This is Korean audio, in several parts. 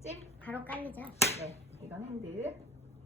찜. 바로 깔리죠. 네, 이건 핸드.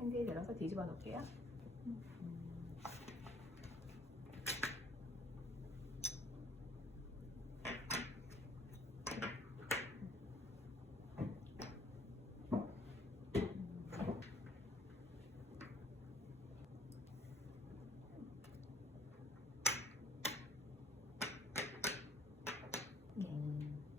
핸드에 들어서 뒤집어 놓을게요.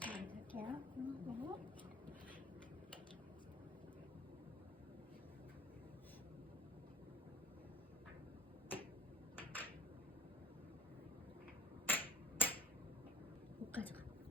자, 이렇게요. 네. 못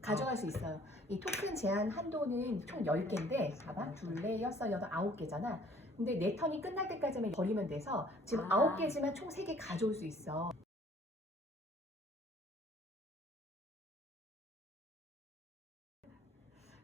가져갈 수 있어요. 이 토큰 제한 한도는 총 10개인데 봐봐 둘, 넷, 여섯, 여덟, 아홉 개잖아. 근데 내 턴이 끝날 때까지만 버리면 돼서 지금 아. 아홉 개지만 총세개 가져올 수 있어.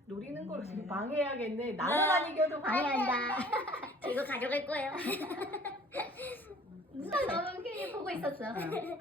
노리는 걸 네. 망해야겠네. 나는 안 이겨도 방해한다. 저 이거 가져갈 거예요. 무슨 너무 괜히 보고 있었어. 네,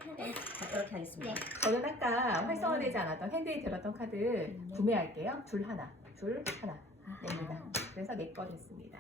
이렇게 하겠습니다. 네. 저는 아까 활성화되지 않았던 핸드에 들었던 카드 구매할게요. 줄 하나, 줄 하나 냅니다. 그래서 내거 됐습니다.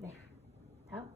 네. 다음.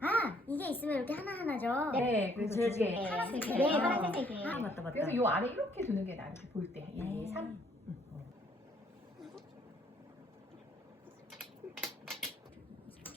아, 이게 있으면 이렇게 하나 하나죠? 네, 그래서 줄두 개. 개. 파란색 세 네, 개. 파란색 세 개. 아, 맞다, 맞다. 그래서 요 아래 이렇게 두는 게. 이렇게 볼 때. 1, 네. 2, 3.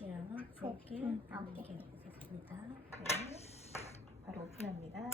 이렇게요. 이렇게 음, 아홉 개. 이렇게 했습니다. 네. 바로 오픈합니다.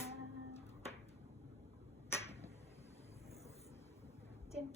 찜.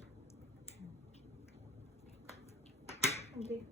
핸드.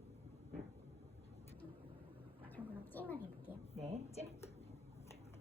저 그럼 찜을 해볼게요. 네, 찜.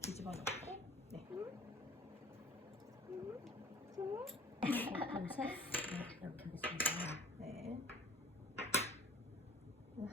뒤집어 놓고. 네. 하나, 둘, 셋. 네, 이렇게 하겠습니다. 네.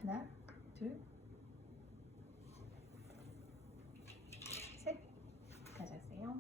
하나, 둘, 셋. 가져가세요.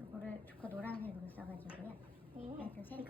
이거를 조커 노란색으로 써가지고요. 네, 세 개.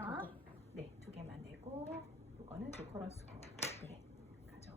네, 두 개만 내고, 이거는 조커로 쓰고. 그래, 가져.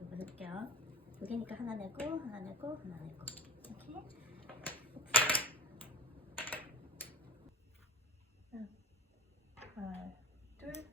이거 해볼게요. 두 개니까 하나 내고, 하나 내고, 하나 내고. 이렇게. 하나, 둘.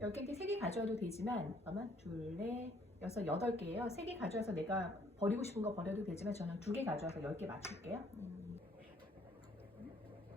열개 가져와도 되지만, 잠깐만, 둘, 넷, 여섯, 여덟 개예요. 세 개 가져와서 내가 버리고 싶은 거 버려도 되지만, 저는 두 개 가져와서 열 개 맞출게요. 음,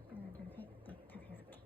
하나, 둘, 셋, 넷, 다섯, 여섯 개.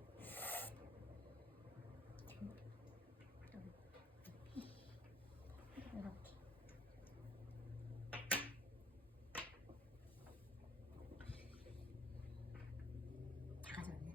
이렇게. 다 가져왔네.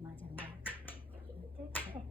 맞아, 맞아. 둘, 셋.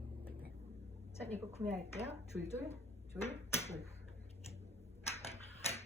자, 이거 구매할게요. 줄, 둘, 줄, 줄.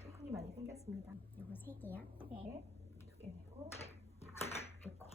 토큰이 많이 생겼습니다. 요거 세 개요. 네. 두개 내고, 놓고.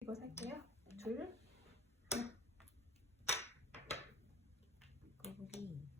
이거 살게요. 줄, 꼬부리.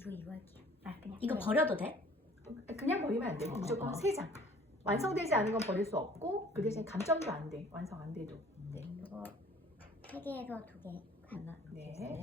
이거 이거 할게요. 아 그냥 이거 버려도 돼? 그냥 버리면 안 돼. 어, 무조건 어. 세 장. 완성되지 않은 건 버릴 수 없고, 그 대신 감점도 안 돼. 완성 안 돼도. 네. 이거 세 개에서 두 개. 하나, 네. 셋.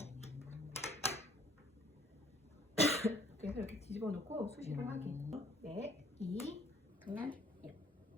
그래서 이렇게 뒤집어 놓고 수시로 확인. 네, 2, 그러면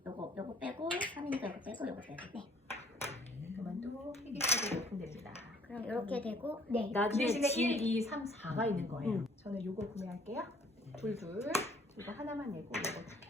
요거 요거 빼고 3이니까 요거 빼고 요거 빼고. 네. 그만도 희귀카드 오픈됩니다. 그럼 이렇게 되고 네. 그 대신에 1, 2, 3, 4가 있는 거예요. 음. 저는 요거 구매할게요. 둘, 둘. 이거 하나만 내고 요거 두 개.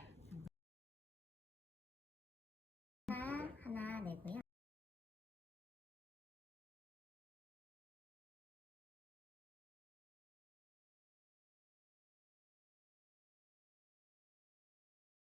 하나 하나 내고요.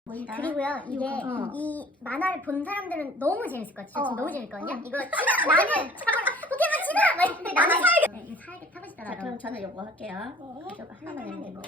보인다. 그리고요 이게 어. 이 만화를 본 사람들은 너무 재밌을 것 같아요. 저 지금 어. 너무 재밌거든요. 어. 이거 진짜 나는 포켓몬 치나 막 이랬는데 나는 사야겠. 네, 이거 사야겠 타고 자, 싶더라고요. 그럼 저는 요거 할게요. 네. 이거 하나만 내고.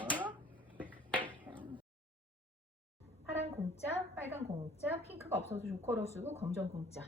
파란 공짜, 빨간 공짜, 핑크가 없어서 조커로 쓰고 검정 공짜.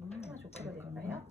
음, 하나 조커로 될까요?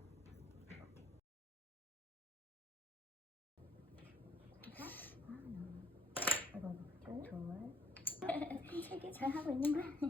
둘. 세개 잘 하고 있는 거야?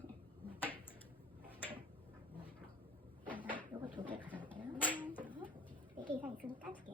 4개 이상 있으니까 두 개.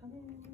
저는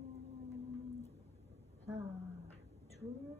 하나, 둘.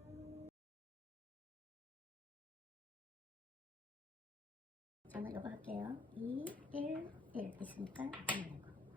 저는 이거 할게요. 2, 1, 1 있으니까 이거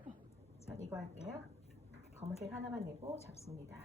네. 전 이거 할게요. 검은색 하나만 내고 잡습니다.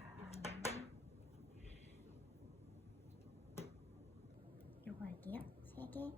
요거 할게요. 세 개,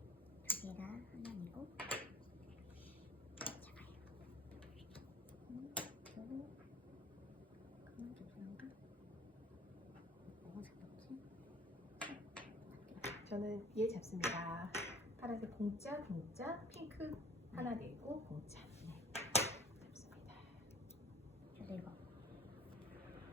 두 개가 하나이고. 저는 얘 잡습니다. 파란색 공짜, 공짜, 핑크 하나 내고 공짜. 네. 잡습니다. 저도 이거.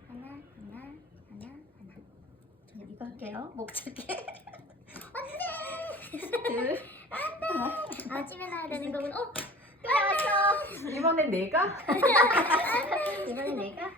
하나, 하나, 하나, 하나. 저는 이거 할게요. 목줄게. 둘. 아, 찜해 놔야 되는 거군. 어, 또 나왔어. 이번엔 내가 이번엔 내가.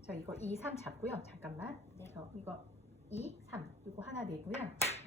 저 이거 2, 3 잡고요. 잠깐만. 네. 저 이거 2, 3 이거 하나 내고요.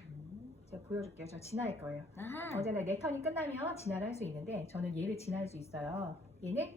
제가 보여줄게요. 저 진화할 거예요. 아하. 어제는 내 턴이 끝나면 진화를 할 수 있는데 저는 얘를 진화할 수 있어요. 얘는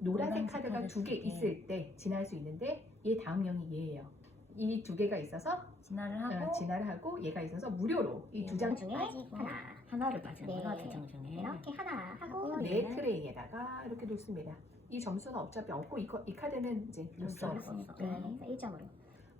노란색 노란색 카드가 카드 두 개 두 개. 있을 때 진화할 수 있는데 얘 다음 명이 얘예요. 이 두 개가 있어서 진화를 어, 하고 진화를 하고 얘가 있어서 무료로 이두 네. 장 중에 빠지고 하나. 하나를 빠지는구나 네. 두장 중에. 이렇게 하나 하고. 네 네. 트레이에다가 이렇게 놓습니다. 이 점수는 어차피 없고 이, 거- 이 카드는 이제 못 써요. 못 써. 네, 그래서 1점으로.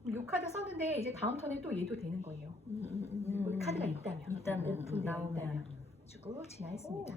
이 카드 썼는데 이제 다음 턴에 또 얘도 되는 거예요. 우리 카드가 있다면 일단은 오픈되어 나오면 주고 진화했습니다.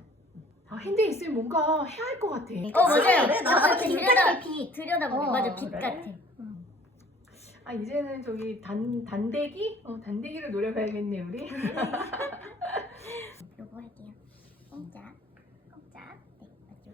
아 핸드에 있으면 뭔가 해야 할 것 같아. 어, 맞아요. 저거 나 들여다 빛, 들여다보고. 어, 맞아, 빛 그래? 같아. 아 이제는 저기 단 단대기? 어 단대기를 노려봐야겠네 우리. 요거 할게요. 공짜. 네, 맞죠?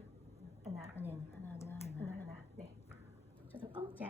하나 아니 아니 하나 하나 하나 하나. 하나 네 저도 공짜.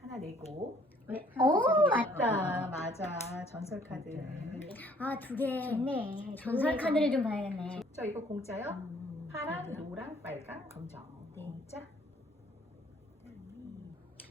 하나 내고. 왜? 오, 맞다 맞아 전설 카드. 네. 아, 두 개. 좋네. 전설 카드를 좀 봐야겠네. 저 이거 공짜요? 음, 파랑? 노랑, 빨강, 검정. 네. 공짜?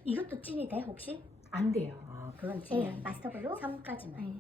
이것도 찐이 돼 혹시? 안 돼요. 아 그건 찐이 네, 아니야. 마스터블로 3까지만. 네,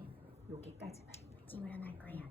여기까지만. 찜을 하나 할 거예요.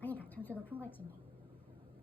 아니다, 점수 높은 걸 찜해.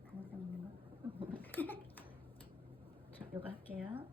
가능성 있는 거. 저 요거 할게요.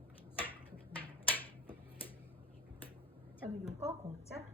저는 요거 공짜.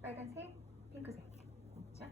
빨간색, 핑크색. 공짜.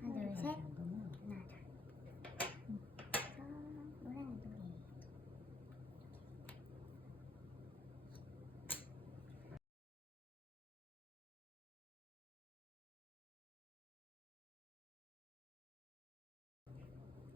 하나, 둘, 셋. 하나, 둘. 음.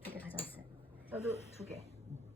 두개 가져왔어요. 저도 두 개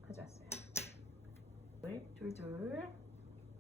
가져왔어요. 둘, 둘, 둘.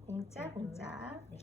공짜, 둘, 둘. 공짜. 네.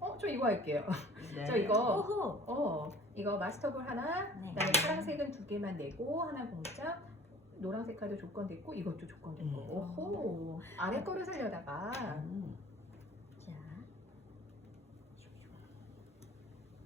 어, 저 이거 할게요. 네. 저 이거. 오호. 어, 이거 마스터볼 하나, 네. 그다음에 파란색은 두 개만 내고 하나 공짜, 노란색 카드 조건 됐고 이것도 조건 됐고. 음. 오호. 아래 거를 살려다가. 음. 자.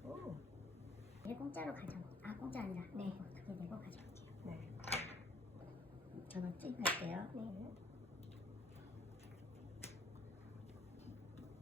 오, 얘 공짜로 가져. 아, 공짜 아니라. 네, 두개 내고 가져 5,000원쯤 할게요. 네.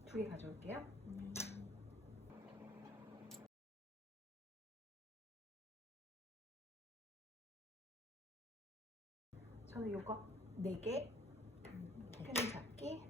두 개 가져올게요. 음. 저는 요거 4개 펜 잡기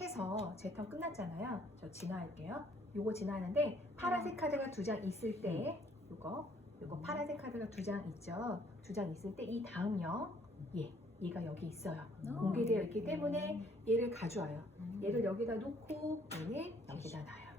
해서 제 턴 끝났잖아요. 저 진화할게요. 요거 진화하는데 파란색 음. 카드가 두 장 있을 때 음. 요거 요거 파란색 카드가 두 장 있죠. 두 장 있을 때 이 다음요. 얘 얘가 여기 있어요. 공개되어 있기 때문에 얘를 가져와요. 음. 얘를 여기다 놓고 얘는 여기다 놔요.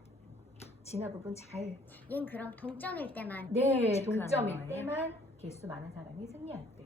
진화 부분 잘. 얘는 그럼 동점일 때만. 네, 체크하는 동점일 거예요? 때만 개수 많은 사람이 승리할 때.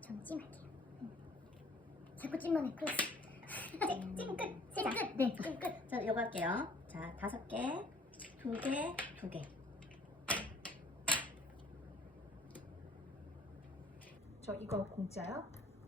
전 찜할게요. 응. 자꾸 찜만 해. 클래스. 찜, 찜 끝. 찜 끝. 네, 찜 끝. 저 요거 할게요. 자, 다섯 개, 두 개, 두 개. 저 이거 공짜요?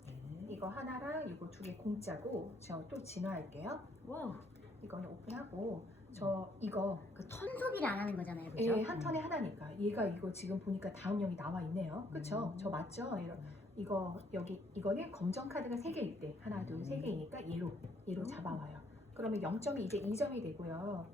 네. 이거 하나랑 이거 두 개 공짜고 저 또 진화할게요. 와우. 이거는 오픈하고 저 이거 그 턴 소비를 안 하는 거잖아요. 그죠? 예, 한 턴에 하나니까 얘가 이거 지금 보니까 다음령이 나와 있네요. 그쵸? 음. 저 맞죠? 이런- 이거 여기 이거는 검정 카드가 세 개일 때 하나 둘 세 개이니까 얘로 얘로 음. 잡아와요. 그러면 0점이 이제 2점이 되고요.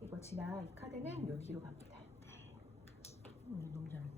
이거 지나 이 카드는 요 뒤로 갑니다. 음, 너무. 아,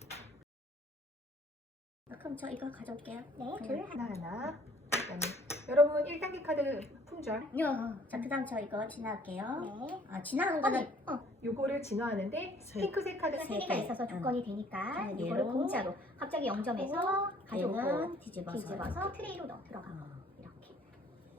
그럼 저 이거 가져올게요. 네, 둘. 하나 하나. 그다음에 여러분 1단계 카드 품절. 요. 자, 그다음 저 이거 지나갈게요. 네. 아, 지나가는 거는 어, 요거를 진화하는데 세- 핑크색 카드가 세세 개가 개. 있어서 조건이 되니까 저는 이거를 얘로 공짜로 갑자기 0점에서 가져오고 얘는 뒤집어서. 뒤집어서 트레이로 넣어 들어가. 어. 이렇게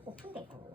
오픈되고.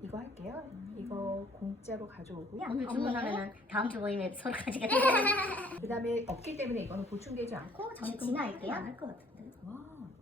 저 이거 할게요. 이거 공짜로 가져오고요. 오늘 없네. 주문하면은 다음 주 모임에 서로 가지게 그다음에 없기 때문에 이거는 보충되지 않고 저는 진화할게요. 안할 것 같은데. 와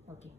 여기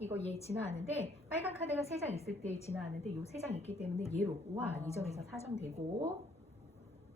이거 얘 진화하는데 빨간 카드가 세 장 있을 때 진화하는데 요 세 장 있기 때문에 얘로 와 아. 2점에서 4점 되고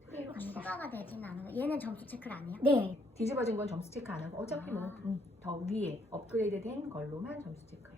트레이로 갑니다. 추가가 되진 않아요. 얘는 점수 체크를 안 해요? 네. 뒤집어진 건 점수 체크 안 하고 어차피 뭐 아. 더 위에 업그레이드 된 걸로만 점수 체크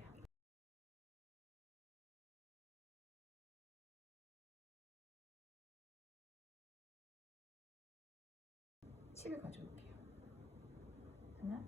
해요. 칠을 가져올게요. 하나,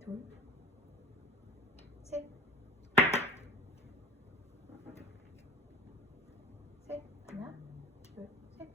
둘, 셋, 셋, 하나, 둘, 셋.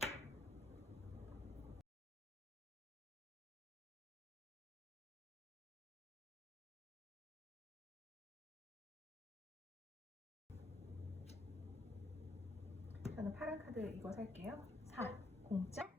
저는 파란 카드 이거 살게요. 4 공짜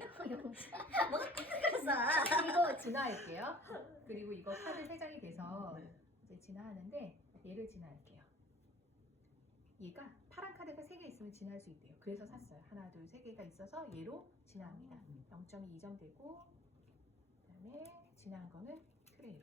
그리고 그랬어. 진화할게요. 그리고 이거 카드 3장이 돼서 네. 이제 진화하는데 얘를 진화할게요. 얘가 파란 카드가 3개 있으면 진화할 수 있대요. 그래서 샀어요. 하나, 둘, 세 개가 있어서 얘로 진화합니다. 음. 0점이 2점 되고 그다음에 진화한 거는 트레이로.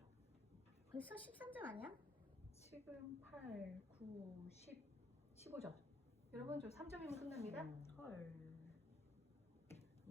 벌써 13점 아니야? 지금 8, 9, 10, 15점. 여러분 저 3점이면 끝납니다. 음. 헐.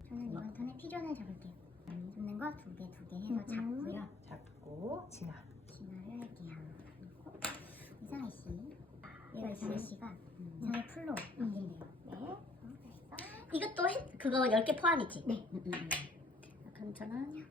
저는 이번 턴에 피존을 잡을게요. 잡는 거 두 개 두 개 해서 음, 잡고요. 잡고 진화. 진화를 할게요. 그리고 이상희 씨. 얘가 이상희 씨가 음. 이상희 풀로 바뀐대요. 네. 어, 이것도 해, 그거 10개 포함이지? 네. 음, 음, 음. 자, 그럼 저는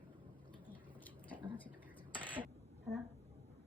자, 어. 하나,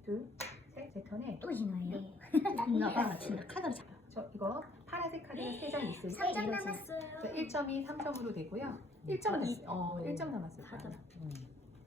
둘, 셋. 제 턴에 또 진화예요? 네. 있나 봐. 진짜 카드를 잡아. 저 이거 파란색 카드가 3장 있을 때 3점 얘로 남았어요. 저 1점이 3점으로 되고요. 1점 이- 어, 어. 1점 남았을 카드. 거예요. 음.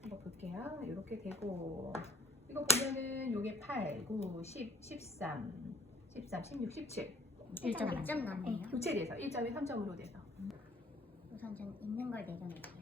한번 볼게요. 이렇게 되고 이거 보면은 요게 8, 9, 10, 13, 13, 16, 17 일점 1점 남네요. 교체돼서 1점이 3점으로 돼서 우선 전 있는 걸 내려놓을게요.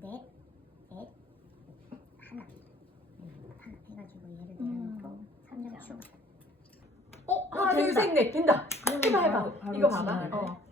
넷, 넷, 하나. 하나 해가지고 얘를 내려놓고 3점 추가. 어? 아, 하나, 둘, 된다. 셋, 넷 된다. 해봐 해봐. 바로- 이거 봐봐. 어.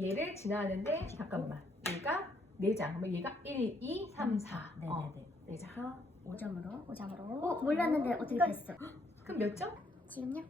얘를 지나는데 잠깐만. 얘가 4장. 그러면 얘가 1, 2, 3, 4. 네네네. 어, 4장. 5점으로. 5점으로. 어, 몰랐는데 어떻게 됐어? 그럼 몇 점? 지금요?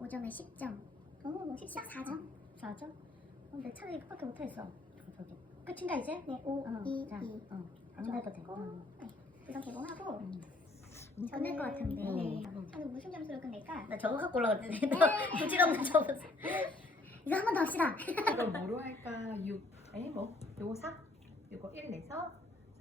5점에 10점. 오, 14점. 4점? 어, 내 차라리 이거밖에 못했어. 저기. 끝인가 이제? 네, 5, 어, 2, 자, 2. 어, 안 해도 돼. 음. 이런 개봉하고 음. 끝낼 것 같은데. 음. 네. 저는 무슨 점수로 끝낼까? 나 저거 갖고 올라갔는데 너 부질없는 저거 이거 한 번 더 합시다. 이거 뭐로 할까? 6. 아니 뭐 요거 4. 요거 1 내서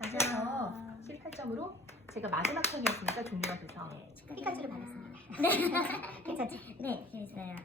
4 해서 18점으로 제가 마지막 턴이었으니까 종료가 돼서 네, 피카츄를 받았습니다. 네. 괜찮지? 네, 재밌어요.